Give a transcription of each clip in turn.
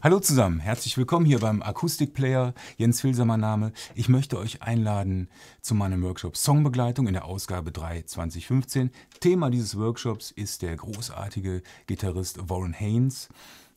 Hallo zusammen, herzlich willkommen hier beim Akustikplayer. Jens Filser mein Name. Ich möchte euch einladen zu meinem Workshop Songbegleitung in der Ausgabe 3 2015. Thema dieses Workshops ist der großartige Gitarrist Warren Haynes.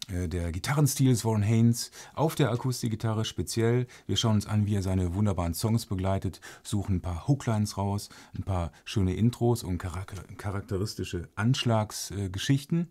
Äh, der Gitarrenstil ist Warren Haynes auf der Akustikgitarre speziell. Wir schauen uns an, wie er seine wunderbaren Songs begleitet, suchen ein paar Hooklines raus, ein paar schöne Intros und charakteristische Anschlagsgeschichten.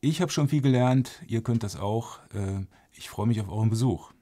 Ich habe schon viel gelernt, ihr könnt das auch. Äh, ich freue mich auf euren Besuch.